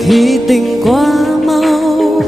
khi tình quá mau,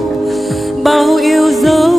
bao yêu dấu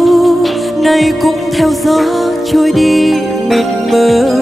nay cũng theo gió trôi đi mịt mờ.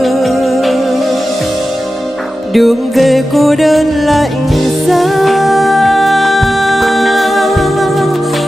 Đường về cô đơn lạnh giá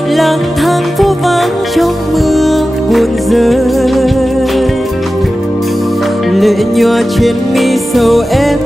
lang thang phố vắng trong mưa buồn rơi. Lệ nhòa trên mi sầu em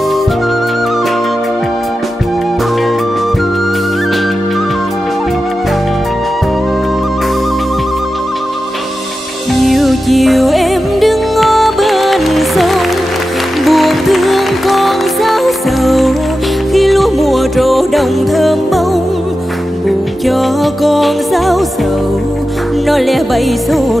Bây giờ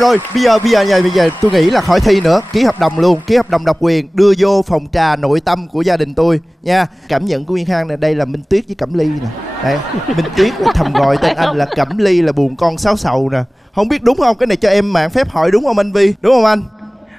rồi bây giờ bây giờ bây giờ, bây giờ tôi nghĩ là khỏi thi nữa. Ký hợp đồng luôn ký hợp đồng độc quyền đưa vô phòng trà nội tâm của gia đình tôi nha. Cảm nhận của nguyên khang này đây là minh tuyết với cẩm ly nè. Đây minh tuyết thầm gọi tên anh là cẩm ly là buồn con sáo sầu nè. Không biết đúng không? Cái này cho em mạng phép hỏi đúng không anh vi? Đúng không anh?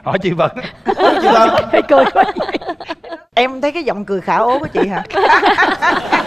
hỏi chị vân. Hỏi chị vân. Cười quá. Em thấy cái giọng cười khả ố của chị hả?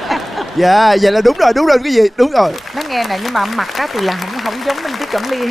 Dạ yeah, vậy là đúng rồi đúng rồi cái gì? Đúng rồi. Nó nghe nè nhưng mà mặt á thì là không không giống minh tiết cẩm ly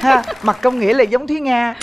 ha, mặt công nghĩa là giống thúy nga.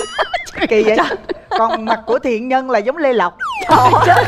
Kỳ vậy? còn mặt của thiện nhân là giống lê lộc. Chết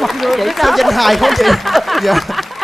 mọi người vậy sao danh hài không chị dạ.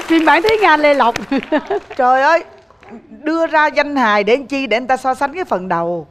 phiên bản thúy nga lê lộc. Trời ơi đưa ra danh hài để chi? Để người ta so sánh cái phần đầu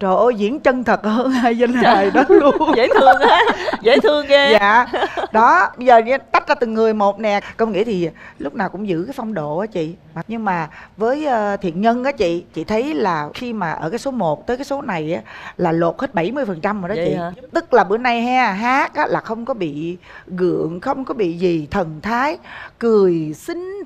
trời ơi diễn chân thật hơn hai danh hài đó luôn. dễ thương á dễ thương ghê. Dạ đó bây giờ tách ra từng người một nè. Công nghĩa thì lúc nào cũng giữ cái phong độ á chị. Nhưng mà với ờ, thiện nhân á chị chị thấy là khi mà ở cái số 1 tới cái số này á là lột hết 70% phần trăm rồi đó Vậy chị. hả? tức là bữa nay ha hát á là không có bị gượng không có bị gì thần thái cười xinh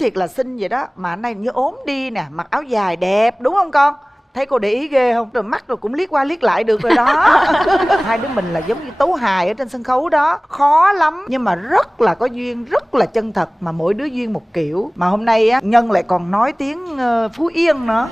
thiệt là xinh vậy đó. Mà anh này như ốm đi nè mặc áo dài đẹp đúng không con thấy cô để ý ghê không? Rồi mắt rồi cũng liếc qua liếc lại được rồi đó. Hai đứa mình là giống như tấu hài ở trên sân khấu đó. Khó lắm. Nhưng mà rất là có duyên rất là chân thật mà mỗi đứa duyên một kiểu. Mà hôm nay á nhân lại còn nói tiếng ờ, phú yên nữa.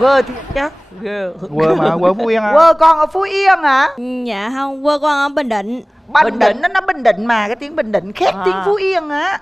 Quơ thiệt chứ ghê quơ mà quơ phú yên à? Quơ con ở phú yên hả? Dạ không, quê con ở Bình Định. Bình, Bình định. Định. nó nó bình định mà cái tiếng bình định khác À. tiếng phú yên á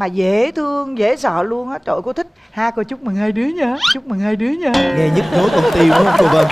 mà dễ thương dễ sợ luôn á. Trời ơi, cô thích. Ha cô chúc mừng hai đứa nha. Chúc mừng hai đứa nha. Nghe nhức nhối con tim đúng không cô vân.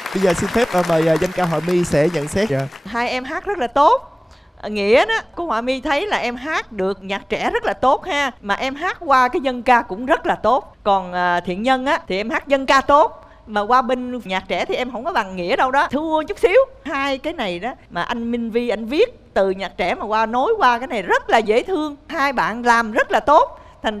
Bây giờ xin phép ờ, mời danh ca hòa my sẽ nhận xét. Dạ. hai em hát rất là tốt. À, nghĩa đó cô Hòa My thấy là em hát được nhạc trẻ rất là tốt ha. Mà em hát qua cái dân ca cũng rất là tốt. Còn à, thiện nhân á thì em hát dân ca tốt mà qua bên nhạc trẻ thì em không có bằng nghĩa đâu đó. Thua chút xíu. Hai cái này đó mà anh Minh Vi anh viết từ nhạc trẻ mà qua nối qua cái này rất là dễ thương. Hai bạn làm rất là tốt. Thành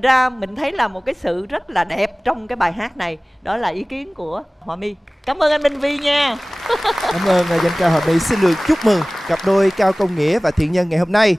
ra mình thấy là một cái sự rất là đẹp trong cái bài hát này. Đó là ý kiến của Hòa My. Cảm ơn anh Minh Vi nha. Cảm ơn à, danh ca hòa my. Xin được chúc mừng cặp đôi cao công nghĩa và thiện nhân ngày hôm nay.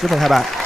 Xin mời hai bạn.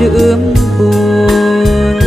Đượm buồn.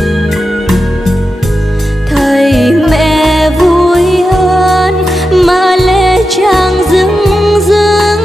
Thầy mẹ vui hơn mà lê trang dưng dưng.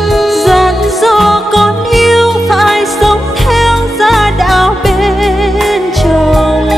Dặn do con yêu phải sống theo gia đạo bên chồng.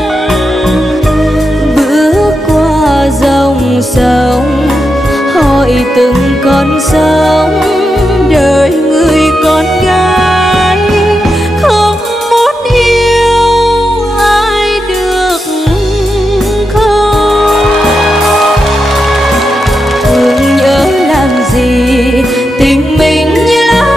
Bước qua dòng sông, hỏi từng con sông.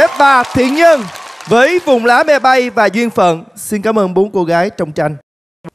Nghĩa và Thiện Nhân với vùng lá me bay và duyên phận. Xin cảm ơn bốn cô gái trong tranh.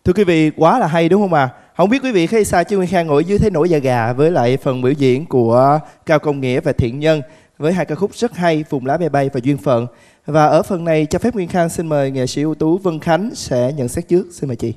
Thưa quý vị, quá là hay đúng không ạ? À? Không biết quý vị thấy sao chứ Nguyên Khang ngồi dưới thấy nổi da gà với lại phần biểu diễn của Cao Công Nghĩa và Thiện Nhân với hai ca khúc rất hay Vùng lá me bay và duyên phận. Và ở phần này cho phép Nguyên Khang xin mời nghệ sĩ ưu tú Vân Khánh sẽ nhận xét trước. Xin mời chị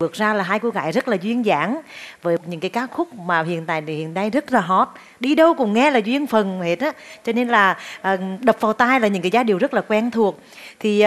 vượt ra là hai cô gái rất là duyên dáng với những cái ca khúc mà hiện tại thì hiện nay rất là hot. Đi đâu cũng nghe là duyên phần hết á. Cho nên là ờ, đập vào tai là những cái giai điệu rất là quen thuộc. Thì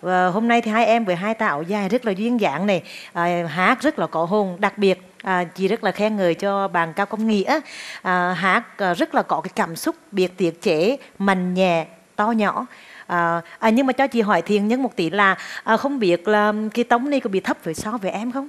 và hôm nay thì hai em với hai tạo dài rất là duyên dáng này. À, hát rất là có hồn. Đặc biệt à, chị rất là khen ngợi cho bạn cao công nghĩa. À, hát rất là có cái cảm xúc biệt tiệt chế mạnh nhẹ to nhỏ. À, à, nhưng mà cho chị hỏi thiền nhân một tí là à, không biết là cái tống này có bị thấp với so với em không?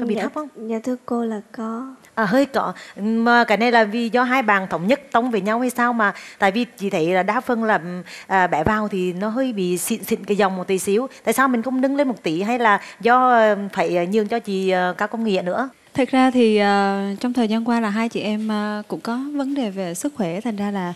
Có bị dạ, thấp không? Dạ thưa cô là có. À, hơi có. Mà cái này là vì do hai bạn thống nhất tông với nhau hay sao mà? Tại vì chị thấy là đa phần là à, bẻ vào thì nó hơi bị xịn xịn cái dòng một tí xíu. Tại sao mình không nâng lên một tí hay là do ờ, phải nhường cho chị ờ, cao công nghĩa nữa? Thực ra thì ờ, trong thời gian qua là hai chị em ờ, cũng có vấn đề về sức khỏe. Thành ra là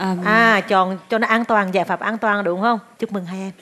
ờm, à chọn cho nó an toàn giải pháp an toàn đúng không? Chúc mừng hai em.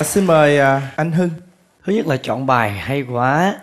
Xin mời à, anh Hưng. Thứ nhất là chọn bài hay quá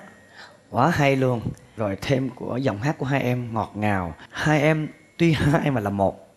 Quá hay luôn. Rồi thêm của giọng hát của hai em ngọt ngào. Hai em tuy hai mà là một.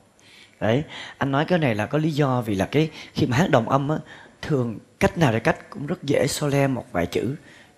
Đấy Anh nói cái này là có lý do Vì là cái khi mà hát đồng âm á Thường cách nào để cách cũng rất dễ sole một vài chữ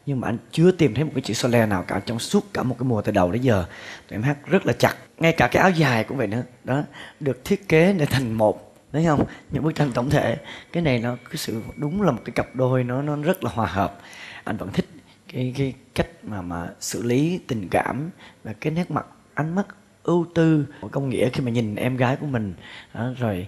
nhưng mà anh chưa tìm thấy một cái chữ sole nào cả Trong suốt cả một cái mùa từ đầu đến giờ. Tụi em hát rất là chặt Ngay cả cái áo dài cũng vậy nữa. Đó Được thiết kế để thành một thấy không? Những bức tranh tổng thể. Cái này nó cái sự đúng là một cái cặp đôi nó nó rất là hòa hợp. Anh vẫn thích cái cái cách mà mà xử lý tình cảm và cái nét mặt ánh mắt ưu tư của công nghĩa khi mà nhìn em gái của mình. Đó, rồi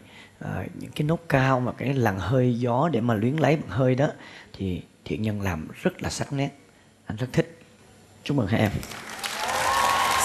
à, những cái nốt cao mà cái làn hơi gió để mà luyến lấy bằng hơi đó thì thiện nhân làm rất là sắc nét. Anh rất thích. Chúc mừng hai em.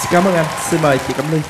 Xin cảm ơn anh. Xin mời chị Cẩm Ly.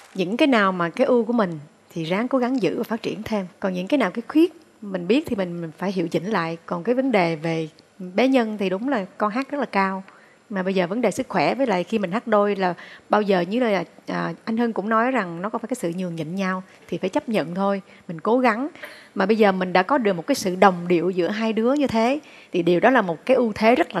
những cái nào mà cái ưu của mình thì ráng cố gắng giữ và phát triển thêm. Còn những cái nào cái khuyết mình biết thì mình, mình phải hiệu chỉnh lại. Còn cái vấn đề về bé nhân thì đúng là con hát rất là cao mà bây giờ vấn đề sức khỏe với lại khi mình hát đôi là bao giờ như là à, anh Hưng cũng nói rằng nó có phải cái sự nhường nhịn nhau thì phải chấp nhận thôi mình cố gắng. Mà bây giờ mình đã có được một cái sự đồng điệu giữa hai đứa như thế thì điều đó là một cái ưu thế rất là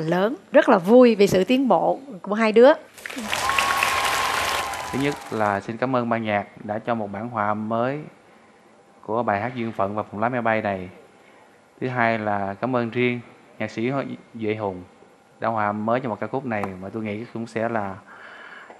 lớn rất là vui vì sự tiến bộ của hai đứa. Thứ nhất là xin cảm ơn ban nhạc đã cho một bản hòa mới của bài hát Duyên Phận và phòng Lá Máy Bay này. Thứ hai là cảm ơn riêng nhạc sĩ Duệ Hùng. Đăng Hòa mới cho một ca khúc này mà tôi nghĩ cũng sẽ là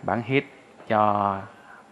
bản hit cho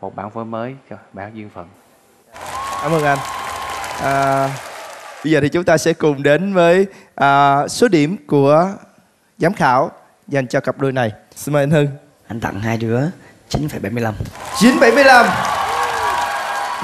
một bản phối mới cho bản duyên phận. Cảm ơn anh. À, bây giờ thì chúng ta sẽ cùng đến với à, số điểm của giám khảo dành cho cặp đôi này. Xin mời anh Hưng. Anh tặng hai đứa 9,75 9,75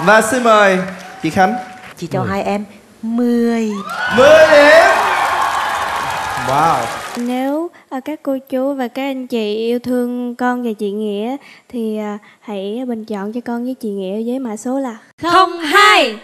và xin mời chị Khánh. Chị cho 10. hai em. 10 10 điểm. Wow nếu à, các cô chú và các anh chị yêu thương con và chị nghĩa thì à, hãy bình chọn cho con với chị nghĩa với mã số là 02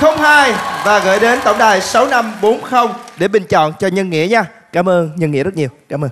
02 và gửi đến tổng đài 6540 để bình chọn cho nhân nghĩa nha. Cảm ơn nhân nghĩa rất nhiều. Cảm ơn.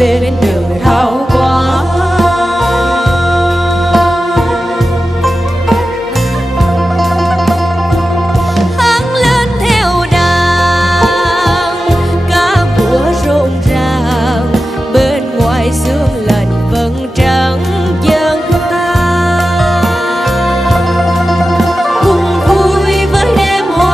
bed and do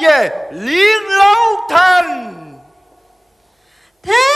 về liên lâu thành. Thế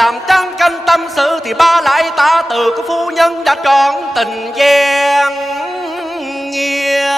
làm trăng canh tâm sự thì ba lại ta từ của phu nhân đã trọn tình gian nghĩa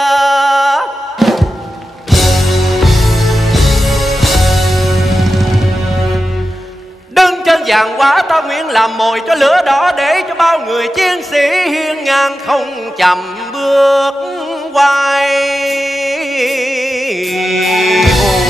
Đứng trên vàng quá ta nguyện làm mồi cho lửa đỏ Để cho bao người chiến sĩ hiên ngang không chậm bước quay Ôi.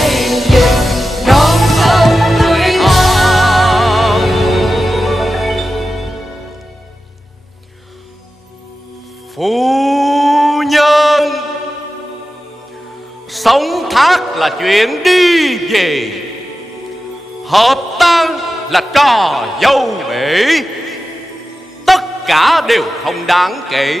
kỹ.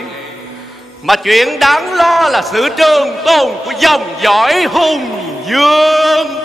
Mà chuyện đáng lo là sự trường tồn của dòng dõi hùng dương.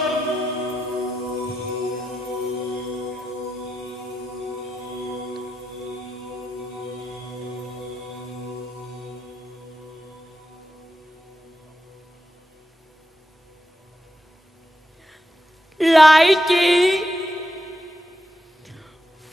Lại chi?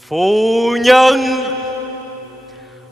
Phu nhân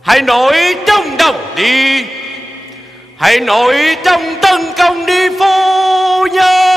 Hãy nổi trong đồng đi. Hãy nổi trong tân công đi phu nhân.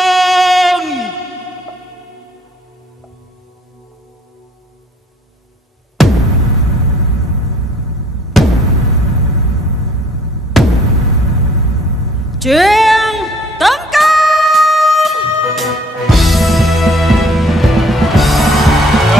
Chuyện tấn công.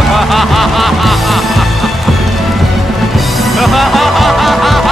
Ha ha ha ha 哈哈哈哈哈哈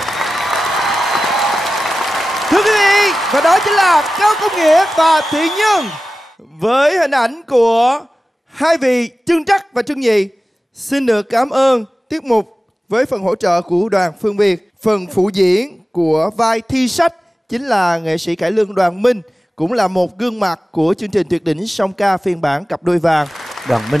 vị Trương Trắc và Trương Nhị xin được cảm ơn tiết mục với phần hỗ trợ của đoàn Phương Việt. Phần phụ diễn của vai thi sách chính là nghệ sĩ cải lương Đoàn Minh cũng là một gương mặt của chương trình tuyệt đỉnh song ca phiên bản cặp đôi vàng. Đoàn minh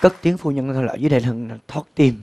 cất tiếng phu nhân thôi lại dưới đây thân thoát tim.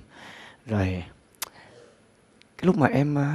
Rồi cái lúc mà em ờ,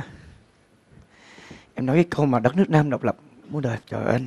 em nói cái câu mà đất nước nam độc lập muôn đời trời ơi, anh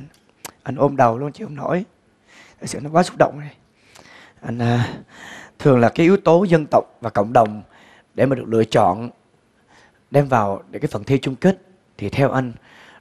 anh ôm đầu luôn chứ không nổi. Thật sự nó quá xúc động này anh à, thường là cái yếu tố dân tộc và cộng đồng để mà được lựa chọn đem vào để cái phần thi chung kết thì theo anh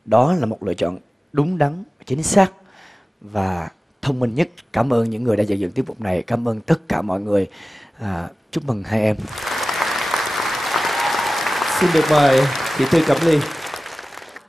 đó là một lựa chọn đúng đắn chính xác và thông minh nhất. Cảm ơn những người đã dàn dựng tiết mục này. Cảm ơn tất cả mọi người. À, chúc mừng hai em. Xin được mời chị Tư Cẩm Ly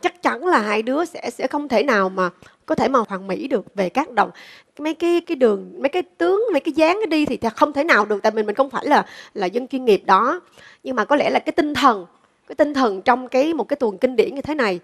chắc chắn là hai đứa sẽ sẽ không thể nào mà có thể mà hoàn mỹ được về các đồng mấy cái cái đường mấy cái tướng mấy cái dáng đi thì không thể nào được tại mình mình không phải là là dân chuyên nghiệp đó. Nhưng mà có lẽ là cái tinh thần cái tinh thần trong cái một cái tuần kinh điển như thế này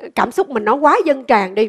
ờ, cảm xúc mình nó quá dân tràn đi.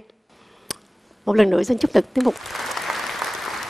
Một lần nữa xin chúc thực tiết mục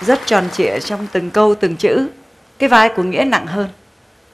rất tròn trịa trong từng câu từng chữ. Cái vai của nghĩa nặng hơn.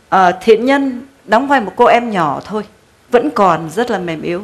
À, thiện nhân đóng vai một cô em nhỏ thôi vẫn còn rất là mềm yếu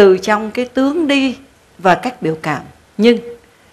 từ trong cái tướng đi và cách biểu cảm. Nhưng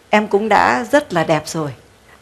em cũng đã rất là đẹp rồi.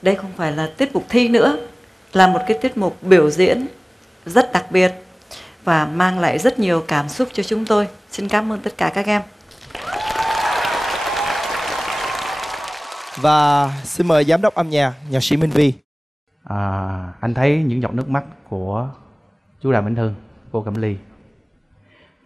Đây không phải là tiết mục thi nữa là một cái tiết mục biểu diễn rất đặc biệt và mang lại rất nhiều cảm xúc cho chúng tôi. Xin cảm ơn tất cả các em. Và xin mời giám đốc âm nhạc nhạc sĩ Minh Vi à, anh thấy những giọt nước mắt của chú Đàm Vĩnh Hương cô Cẩm Ly.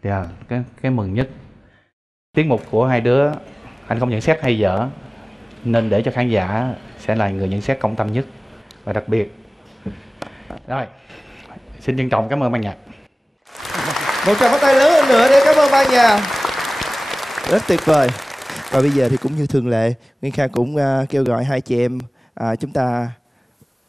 Thì à, cái cái mừng nhất tiết mục của hai đứa anh không nhận xét hay dở nên để cho khán giả sẽ là người nhận xét công tâm nhất và đặc biệt. Rồi xin trân trọng cảm ơn ban nhạc. Một tràng pháo tay lớn hơn nữa để cảm ơn ban nhạc. Rất tuyệt vời. Và bây giờ thì cũng như thường lệ nguyên khang cũng uh, kêu gọi hai chị em uh, chúng ta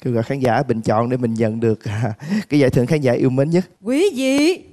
kêu gọi khán giả bình chọn để mình nhận được uh, cái giải thưởng khán giả yêu mến nhất. Quý vị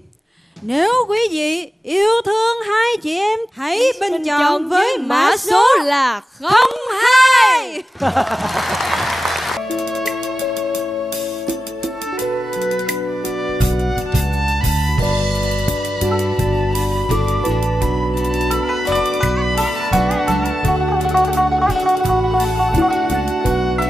nếu quý vị yêu thương hai chị em Hãy bình, bình chọn với mã số là 02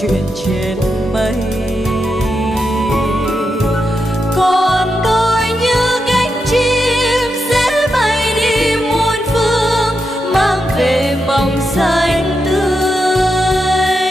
chuyện trên mây. Còn tôi như cánh chim sẽ bay đi muôn phương, mang về mong xanh tươi.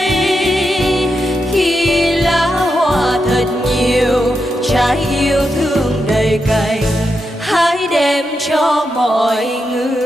Khi lá hoa thật nhiều, trái yêu thương đầy cành, hãy đem cho mọi người.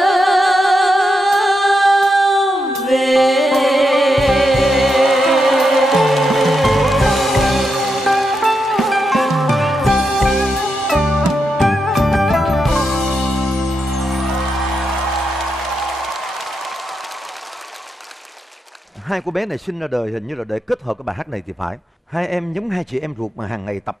Này sinh ra đời hình như là để kết hợp cái bài hát này thì phải. Hai em giống hai chị em ruột mà hàng ngày tập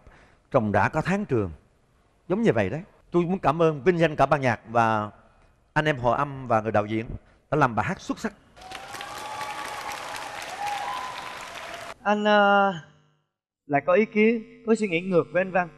trồng đã có tháng trường. Giống như vậy đấy. Tôi muốn cảm ơn vinh danh cả ban nhạc và anh em hòa âm và người đạo diễn đã làm bài hát xuất sắc. Anh ờ, lại có ý kiến có suy nghĩ ngược với anh văn.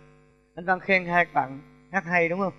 Anh văn khen hai bạn hát hay đúng không?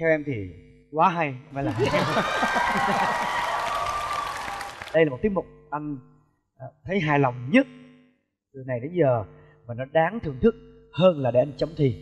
Theo em thì quá hay phải là đây là một tiết mục anh ờ, thấy hài lòng nhất từ này đến giờ và nó đáng thưởng thức hơn là để anh chấm thi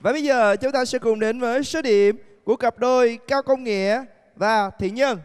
Và bây giờ chúng ta sẽ cùng đến với số điểm của cặp đôi Cao Công Nghĩa và Thị Nhân.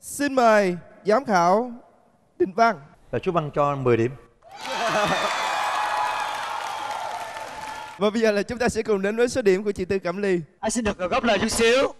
Xin mời giám khảo Đình Văn. là chú Văn cho 10 điểm Và bây giờ là chúng ta sẽ cùng đến với số điểm của chị Tư Cẩm Ly. anh xin được góp lời chút xíu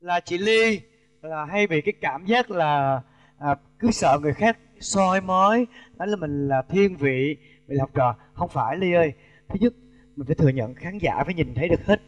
là chị ly là hay bị cái cảm giác là à, cứ sợ người khác soi mói. Nói là mình là thiên vị mình là học trò. Không phải ly ơi. Thứ nhất mình phải thừa nhận khán giả phải nhìn thấy được hết.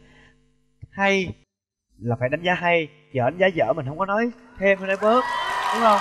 Hay là phải đánh giá hay. Dở đánh giá dở mình không có nói thêm hay nói bớt. Đúng không?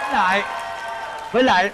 Với lại với lại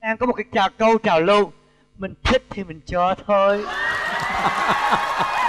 đang có một cái trào câu trào lưu. Mình thích thì mình cho thôi.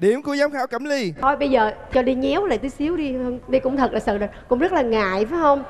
Điểm của giám khảo Cẩm Ly. thôi bây giờ cho đi nhéo lại tí xíu đi đi cũng thật là sự cũng rất là ngại phải không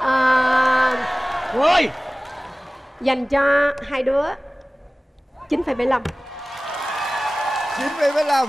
à, ơi dành cho hai đứa 9,75 9,75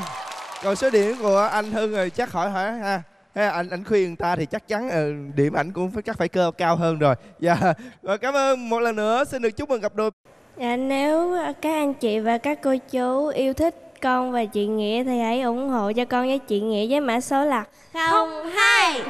Còn số điểm của anh Hưng rồi chắc khỏi hỏi ha Ha, anh anh khuyên người ta thì chắc chắn ờ, điểm ảnh cũng phải chắc phải cơ cao hơn rồi. Dạ. Rồi cảm ơn một lần nữa xin được chúc mừng cặp đôi. Dạ, nếu các anh chị và các cô chú yêu thích con và chị Nghĩa thì hãy ủng hộ cho con với chị Nghĩa với mã số là 02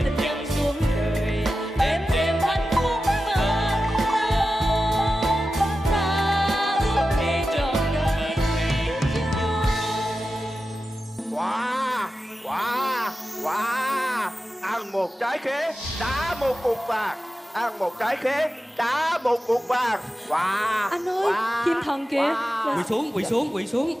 xuống quỳ xuống quỳ xuống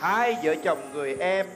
hai vợ chồng người em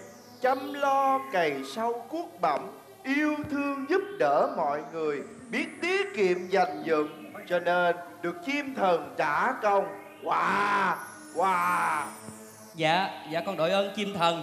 chăm lo cày sâu cuốc bẩm yêu thương giúp đỡ mọi người biết tiết kiệm dành dựng cho nên được chim thần trả công quà wow, quà wow. dạ dạ con đội ơn chim thần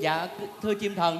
dạ thưa chim thần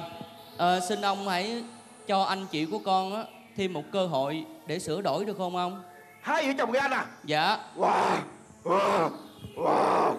à, xin ông hãy cho anh chị của con á, thêm một cơ hội để sửa đổi được không ông hai vợ chồng người anh à dạ wow. wow. Wow.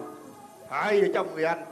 Hai vợ chồng người Anh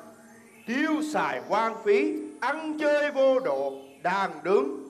Tiêu xài quan phí Ăn chơi vô độ Đàn đứng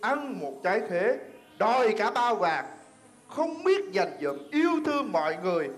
Ăn một trái thế Đòi cả bao vàng. Không biết dành dụm Yêu thương mọi người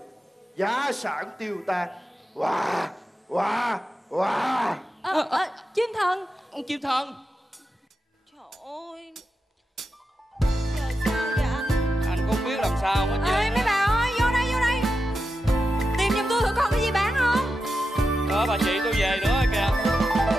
gia sản tiêu tan. Wow Wow Wow. À, à, Chim thần. Ông chim thần. Trời ơi. Sao vậy anh? Anh không biết làm sao hết chứ. Ơi mấy bà tụi con cái gì bán không Đó bà chị tôi về nữa kìa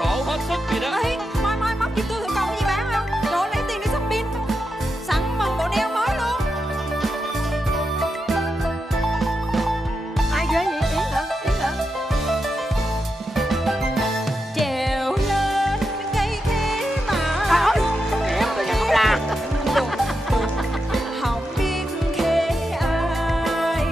Khổ hết sức gì đó Ê.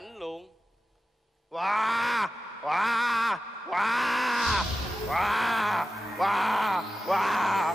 đánh luôn Wow, wow, wow, wow, wow, wow.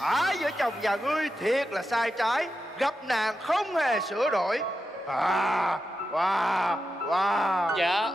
Ở vợ chồng nhà ngươi thiệt là sai trái, gặp nạn không hề sửa đổi. À, wow, wow. Dạ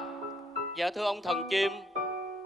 Dạ thưa ông thần chim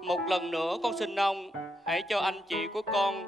Một lần nữa con xin ông Hãy cho anh chị của con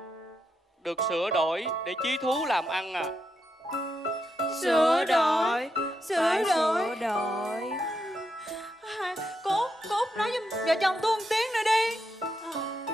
Được sửa đổi để chí thú làm ăn à Sửa đổi Sửa đổi. sửa đổi. Hai- Cốt Cốt nói với vợ chồng tôi một tiếng nữa đi.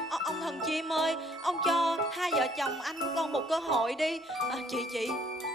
Ờ, ông thần chim ơi ông cho hai vợ chồng anh của con một cơ hội đi. À, chị chị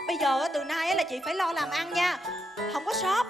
bây giờ từ nay á là chị phải lo làm ăn nha. Không có shop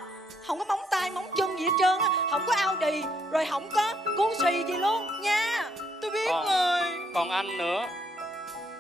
không có móng tay móng chân gì hết trơn á. Không có ao đì rồi không có cuốn xì gì luôn nha. Tôi biết còn, rồi. còn anh nữa.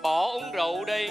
Bỏ uống rượu đi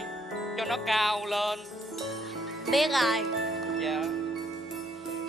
Cho nó cao lên. Biết rồi. Dạ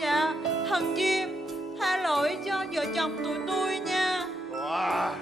Dạ thần chim tha lỗi cho vợ chồng tụi tôi nha Wow,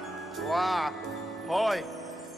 wow. Thôi,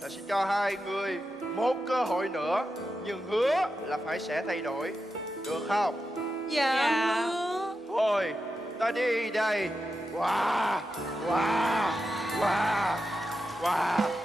ta sẽ cho hai người một cơ hội nữa, nhưng hứa là phải sẽ thay đổi. Được không? Dạ, Thôi, ta đi đây. Wow, wow, wow, wow.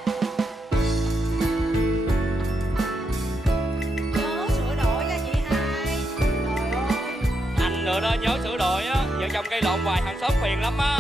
Nữa đó nhớ sửa đổi á. Vợ chồng gây lộn hoài hàng xóm phiền lắm á.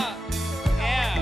Nghe.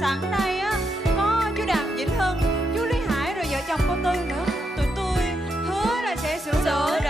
Sẵn đây á có chú đàm vĩnh hưng chú lý hải rồi vợ chồng cô tư nữa. Tụi tôi hứa là sẽ sửa đổi.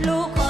Lúa khoai ta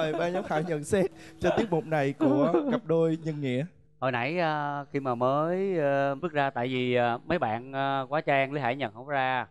mời ban giám khảo nhận xét cho tiết mục này của cặp đôi nhân nghĩa. hồi nãy ờ, khi mà mới ờ, bước ra tại vì ờ, mấy bạn quá trang lý hải nhận không ra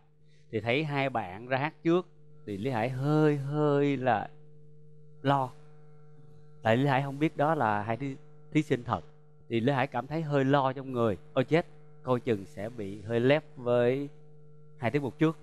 thì thấy hai bạn ra hát trước thì lý hải hơi hơi là lo. Tại lý hải không biết đó là hai thí, thí sinh thật thì lý hải cảm thấy hơi lo trong người. Ôi chết coi chừng sẽ bị hơi lép với hai tiết mục trước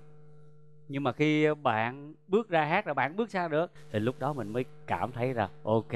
nhưng mà khi bạn bước ra hát là bạn bước sang được thì lúc đó mình mới cảm thấy là ok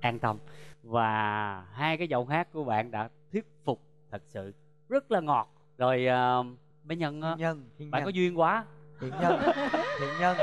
an tâm. Và hai cái giọng hát của bạn đã thuyết phục thật sự rất là ngọt. Rồi uh, bé nhân á, nhân bạn nhân. có duyên quá. Thiện nhân thiện nhân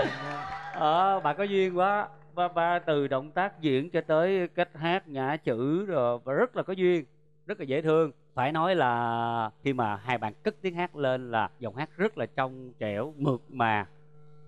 ờ bạn có duyên quá. Và, và từ động tác diễn cho tới cách hát nhã chữ rồi và rất là có duyên rất là dễ thương phải nói là khi mà hai bạn cất tiếng hát lên là giọng hát rất là trong trẻo mượt mà.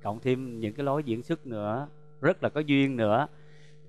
Cộng thêm những cái lối diễn xuất nữa rất là có duyên nữa.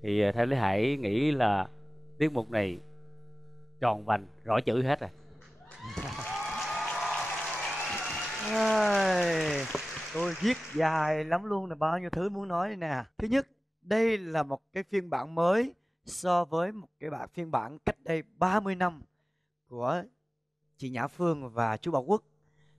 Thì à, theo lý hải nghĩ là tiết mục này tròn vành rõ chữ hết rồi. Ai, tôi viết dài lắm luôn là bao nhiêu thứ muốn nói đây nè. Thứ nhất đây là một cái phiên bản mới so với một cái bản phiên bản cách đây 30 năm của chị Nhã Phương và chú Bảo Quốc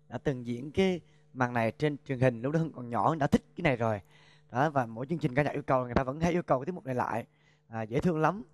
đã từng diễn cái màn này trên truyền hình lúc đó Hưng còn nhỏ Hưng đã thích cái này rồi. Đó và mỗi chương trình ca nhạc yêu cầu người ta vẫn hay yêu cầu cái tiết mục này lại à, dễ thương lắm.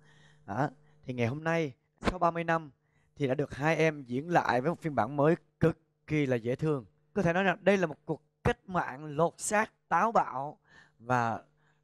Đó. thì ngày hôm nay sau 30 năm thì đã được hai em diễn lại với một phiên bản mới cực kỳ là dễ thương. Có thể nói rằng đây là một cuộc cách mạng lột xác táo bạo và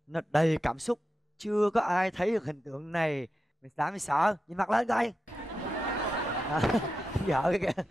nó đầy cảm xúc. Chưa có ai thấy được hình tượng này. Mình sợ mình sợ nhìn mặt lên coi à, vợ kìa.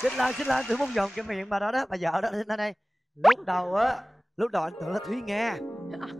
Xích lên xích lên thử một vòng cái miệng bà đó đó bà vợ đó lên đây. Lúc đầu á lúc đầu anh tưởng là thúy nga.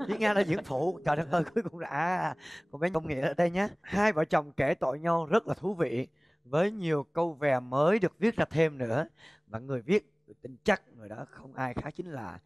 Thúy nga là diễn phụ. Trời đất ơi cuối cùng là à còn bé công nghĩa ở đây nhé hai vợ chồng kể tội nhau rất là thú vị với nhiều câu vè mới được viết ra thêm nữa. Và người viết tôi tin chắc người đó không ai khác chính là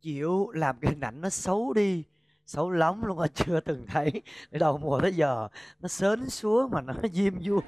chịu làm cái hình ảnh nó xấu đi xấu lắm luôn mà chưa từng thấy. Từ đầu mùa tới giờ, nó sến xuống mà nó diêm vua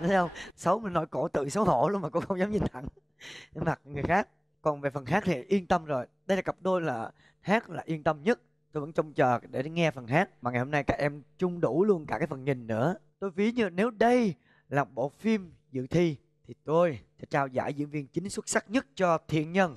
thấy không? Xấu mình nói cổ tự xấu hổ luôn mà cũng không dám nhìn thẳng. Mặt người khác. Còn về phần hát thì yên tâm rồi. Đây là cặp đôi là hát là yên tâm nhất. Tôi vẫn trông chờ để nghe phần hát. Mà ngày hôm nay các em chung đủ luôn cả cái phần nhìn nữa. Tôi ví như nếu đây là bộ phim dự thi, thì tôi sẽ trao giải diễn viên chính xuất sắc nhất cho thiện nhân.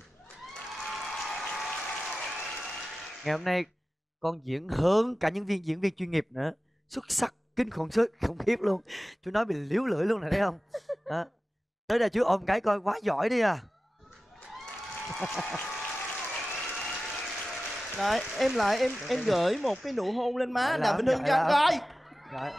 Ngày hôm nay con diễn hơn cả những viên diễn viên chuyên nghiệp nữa. Xuất sắc kinh khủng xuất khủng khiếp luôn. Chú nói bị liếu lưỡi luôn này thấy không? Đó. tới đây chú ôm cái coi quá giỏi đi à. Rồi em lại em em gửi một cái nụ hôn lên má Rồi, Đàm Vĩnh Hưng rồi, cho rồi. coi rồi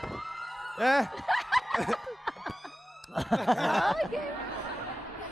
Ê.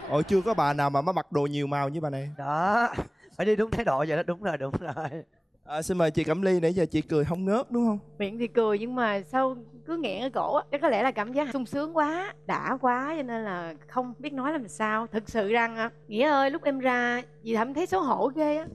Ôi chưa có bà nào mà mặc đồ nhiều màu như bà này. Đó phải đi đúng thái độ vậy đó đúng rồi đúng rồi. À, Xin mời chị Cẩm Ly nãy giờ chị cười không ngớt đúng không? Miệng thì cười nhưng mà sau cứ nghẹn ở cổ á chắc có lẽ là cảm giác sung sướng quá đã quá cho nên là không biết nói làm sao. Thực sự rằng á nghĩa ơi lúc em ra chị thẩm thấy xấu hổ ghê á.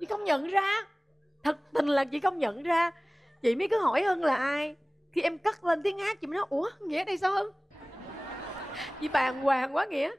Chị không nhận ra thật tình là chị không nhận ra. Chị mới cứ hỏi hưng là ai khi em cất lên tiếng hát chị mới nói ủa nghĩa đây sao hưng? Chị bàng hoàng quá nghĩa.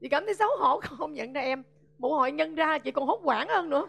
Chị cảm thấy xấu hổ không nhận ra em một hội nhân ra chị còn hốt quảng hơn nữa.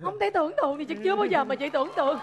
Không thể tưởng tượng thì chị chưa bao giờ mà chị tưởng tượng.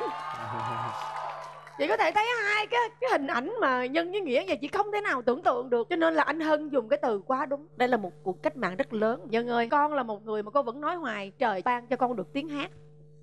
Chị có thể thấy hai cái cái hình ảnh mà nhân với nghĩa vậy chị không thể nào tưởng tượng được. Cho nên là anh hân dùng cái từ quá đúng. Đây là một cuộc cách mạng rất lớn. Nhân ơi con là một người mà con vẫn nói hoài trời ban cho con được tiếng hát.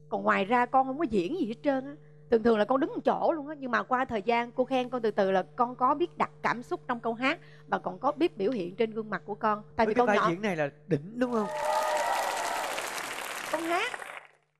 Còn ngoài ra con không có diễn gì hết trơn á thường thường là con đứng một chỗ luôn á nhưng mà qua thời gian cô khen con từ từ là con có biết đặt cảm xúc trong câu hát và còn có biết biểu hiện trên gương mặt của con. Tại vì Với cái con nhỏ diễn này là đỉnh đúng không? Con hát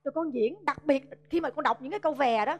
rồi con diễn đặc biệt khi mà con đọc những cái câu vè đó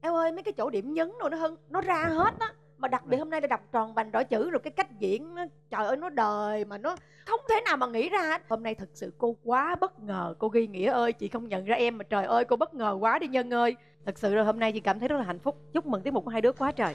eo ơi mấy cái chỗ điểm nhấn rồi nó hơn nó ra hết á mà đặc biệt hôm nay là đọc tròn vành rõ chữ rồi cái cách diễn nó trời ơi nó đời mà nó không thể nào mà nghĩ ra hôm nay thực sự cô quá bất ngờ cô ghi nghĩa ơi chị không nhận ra em mà trời ơi cô bất ngờ quá đi nhân ơi. Thật sự là hôm nay chị cảm thấy rất là hạnh phúc. Chúc mừng tiết mục của hai đứa quá trời.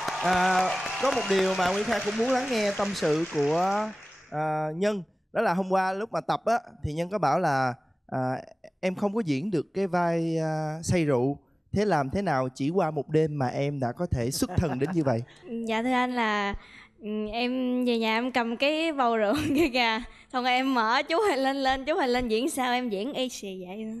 À, Có một điều mà Nguyễn Kha cũng muốn lắng nghe tâm sự của à, Nhân. Đó là hôm qua lúc mà tập á Thì Nhân có bảo là à, Em không có diễn được cái vai à, say rượu. Thế làm thế nào chỉ qua một đêm mà em đã có thể xuất thần đến như vậy? Dạ thưa anh là ừ, em về nhà em cầm cái bầu rượu kia kìa. Xong rồi em mở chú Hoài Linh lên, chú Hoài Linh diễn sao? Em diễn y xì vậy Một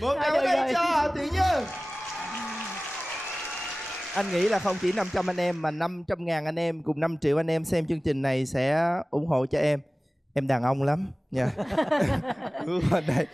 vỗ tay cho Thị Nhân Anh nghĩ là không chỉ 500 anh em mà 500 ngàn anh em cùng 5 triệu anh em xem chương trình này sẽ ủng hộ cho em. Em đàn ông lắm Bước vào đây.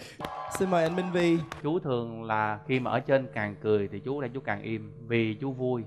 Xin mời anh Minh Vi. Chú thường là khi mà ở trên càng cười thì chú đây chú càng im vì chú vui.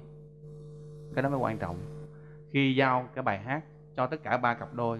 Cái đó mới quan trọng. Khi giao cái bài hát cho tất cả ba cặp đôi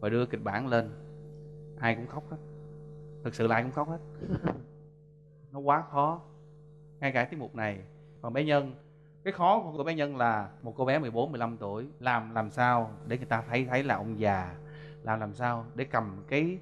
và đưa kịch bản lên ai cũng khóc hết. Thực sự là ai cũng khóc hết. Nó quá khó. Ngay cả tiết mục này. Còn bé nhân cái khó của bé nhân là một cô bé 14 15 tuổi làm làm sao để người ta thấy thấy là ông già làm làm sao để cầm cái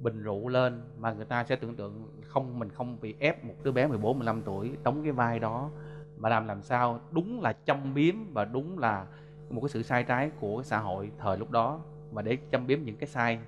bình rượu lên mà người ta sẽ tưởng tượng không mình không bị ép một đứa bé 14 15 tuổi đóng cái vai đó. Mà làm làm sao đúng là châm biếm và đúng là một cái sự sai trái của xã hội thời lúc đó. Và để châm biếm những cái sai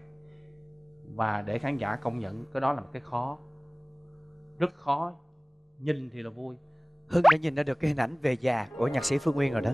và để khán giả công nhận cái đó là một cái khó. Rất khó. Nhìn thì là vui. Hưng đã nhìn ra được cái hình ảnh về già của nhạc sĩ Phương Nguyên rồi đó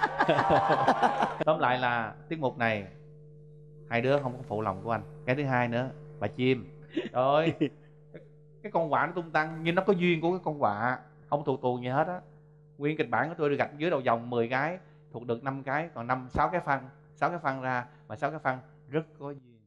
tóm lại là tiết mục này hai đứa không có phụ lòng của anh. Cái thứ hai nữa bà chim. Trời ơi cái, con quạ nó tung tăng nhưng nó có duyên của cái con quạ không tù tù gì hết á. Nguyên kịch bản của tôi được gạch dưới đầu dòng 10 cái thuộc được 5 cái còn năm sáu cái phân sáu cái phân ra mà sáu cái phân rất có duyên.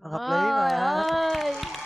Hợp lý mà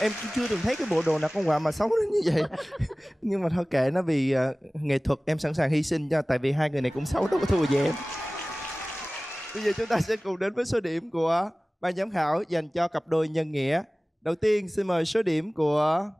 em cũng chưa từng thấy cái bộ đồ nào con quạ mà xấu đến như vậy. Nhưng mà thôi kệ nó vì ờ, nghệ thuật em sẵn sàng hy sinh cho tại vì hai người này cũng xấu đâu có thua gì em. Bây giờ chúng ta sẽ cùng đến với số điểm của ban giám khảo dành cho cặp đôi nhân nghĩa. Đầu tiên xin mời số điểm của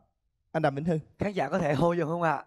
anh đàm vĩnh hưng. Khán giả có thể hô vô không ạ?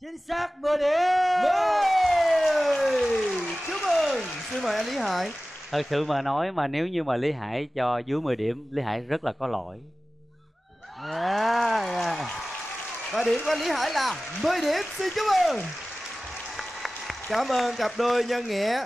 Chính xác 10 điểm! Chúc mừng! Xin mời anh lý hải thật sự mà nói mà nếu như mà lý hải cho dưới 10 điểm lý hải rất là có lỗi. Yeah, yeah. và điểm của lý hải là 10 điểm. Xin chúc mừng. Cảm ơn cặp đôi nhân nghĩa.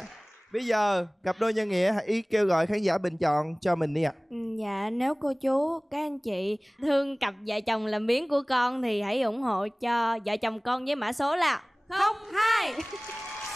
Bây giờ cặp đôi nhân nghĩa hãy kêu gọi khán giả bình chọn cho mình đi ạ. Ừ, Dạ nếu cô chú các anh chị thương cặp vợ chồng làm biến của con thì hãy ủng hộ cho vợ chồng con với mã số là 02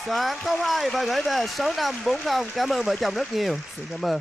soạn 02 và gửi về 6540 cảm ơn vợ chồng rất nhiều. Xin cảm ơn.